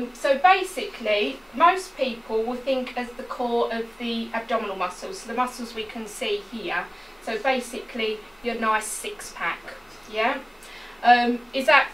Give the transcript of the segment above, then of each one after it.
Um, so basically, most people will think as the core of the abdominal muscles, so the muscles we can see here. So basically, your nice six pack. Yeah. Um, is that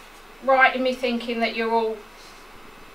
right in me thinking that you're all,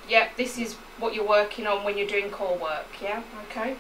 yeah, this is what you're working on when you're doing core work? Yeah. Okay.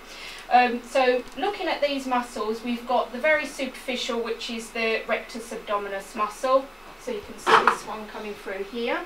Um, so looking at these muscles, we've got the very superficial, which is the rectus abdominis muscle. So you can see this one coming through here.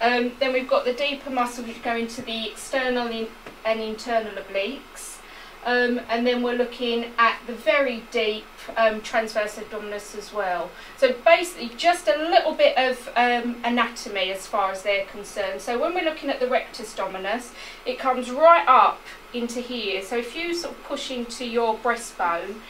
Um, then we've got the deeper muscles which go into the external in and internal obliques. Um, and then we're looking at the very deep um, transverse abdominis as well. So basically just a little bit of um, anatomy as far as they're concerned. So when we're looking at the rectus abdominis, it comes right up into here. So if you sort of push into your breastbone,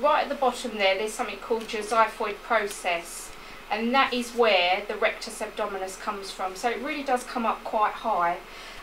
right at the bottom there, there's something called your xiphoid process. And that is where the rectus abdominis comes from. So it really does come up quite high.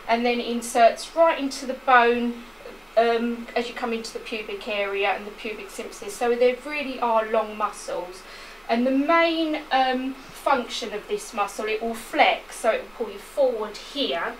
And then inserts right into the bone um, as you come into the pubic area and the pubic symphysis. So they really are long muscles. And the main um, function of this muscle, it will flex, so it will pull you forward here,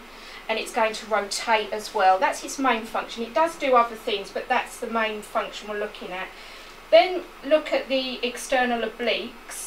and it's going to rotate as well. That's its main function. It does do other things, but that's the main function we're looking at. Then look at the external obliques.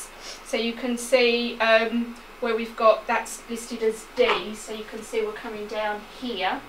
So you can see um, where we've got, that's listed as D, so you can see we're coming down here.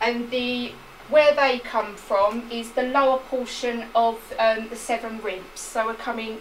And the where they come from is the lower portion of um, the seven ribs. So we're coming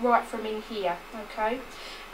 right from in here, okay?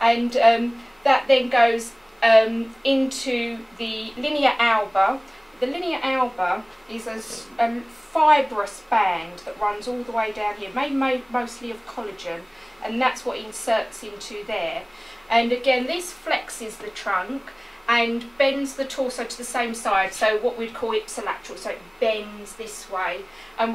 And um, that then goes um, into the linea alba. The linea alba is a, a, fibrous band that runs all the way down here, made, made mostly of collagen, and that's what inserts into there. And again, this flexes the trunk, and bends the torso to the same side, so what we'd call ipsilateral, so it bends this way, and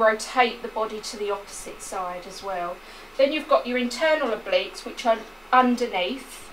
rotate the body to the opposite side as well. Then you've got your internal obliques, which are underneath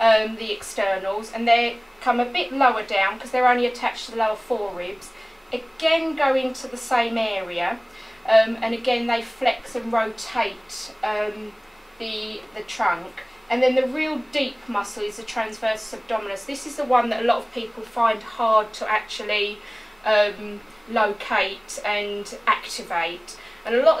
um, the externals, and they come a bit lower down because they're only attached to the lower four ribs. Again, go into the same area, um, and again they flex and rotate um, the the trunk. And then the real deep muscle is the transverse abdominis. This is the one that a lot of people find hard to actually um, locate and activate. And a lot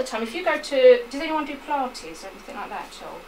of the time, if you go to, does anyone do Pilates or anything like that at all?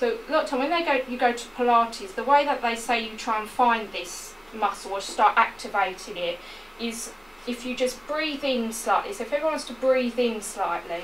So a lot of time when they go, you go to Pilates, the way that they say you try and find this muscle or start activating it is if you just breathe in slightly. So if everyone wants to breathe in slightly,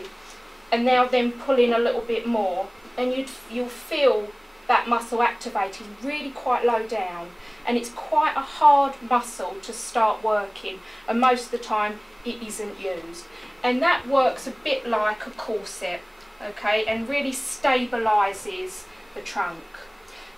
and now then pull in a little bit more, and you'd you'll feel that muscle activating really quite low down. And it's quite a hard muscle to start working and most of the time it isn't used. And that works a bit like a corset okay and really stabilizes the trunk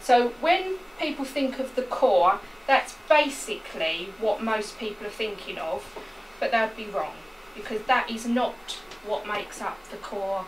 so when people think of the core that's basically what most people are thinking of but they'd be wrong because that is not what makes up the core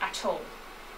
at all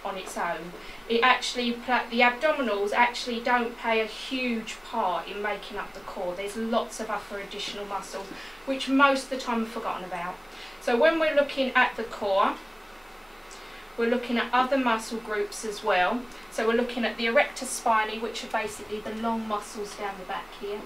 on its own. It actually, the abdominals actually don't play a huge part in making up the core. There's lots of other additional muscles, which most of the time are forgotten about. So when we're looking at the core, we're looking at other muscle groups as well. So we're looking at the erector spinae, which are basically the long muscles down the back here.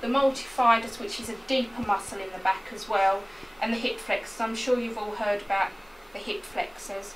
The multifidus, which is a deeper muscle in the back as well. And the hip flexors. I'm sure you've all heard about the hip flexors.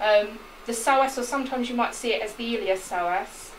Um, the psoas, or sometimes you might see it as the iliopsoas,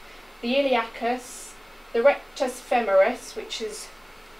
the iliacus, the rectus femoris, which is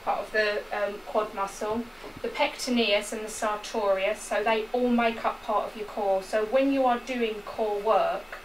part of the um, quad muscle, the pectineus and the sartorius, so they all make up part of your core. So when you are doing core work,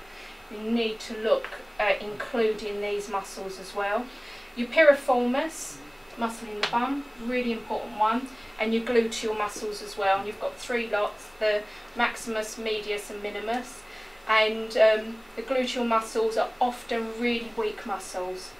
you need to look at including these muscles as well. Your piriformis, muscle in the bum, really important one, and your gluteal muscles as well. And you've got three lots, the maximus, medius and minimus and um, the gluteal muscles are often really weak muscles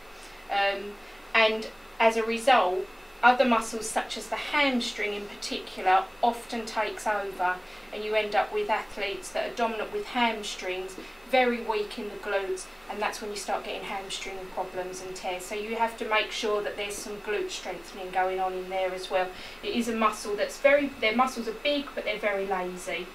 um, and as a result other muscles such as the hamstring in particular often takes over and you end up with athletes that are dominant with hamstrings very weak in the glutes and that's when you start getting hamstring problems and tears. So you have to make sure that there's some glute strengthening going on in there as well. It is a muscle that's very their muscles are big but they're very lazy.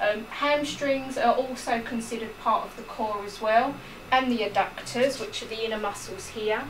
Um, hamstrings are also considered part of the core as well, and the adductors, which are the inner muscles here.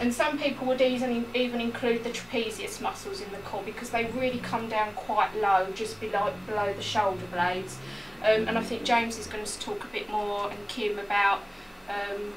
And some people would even, even include the trapezius muscles in the core because they really come down quite low, just below, below the shoulder blades. Um, and I think James is going to talk a bit more, and Kim, about um,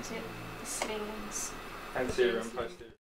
is it the slings? Anterior and posterior.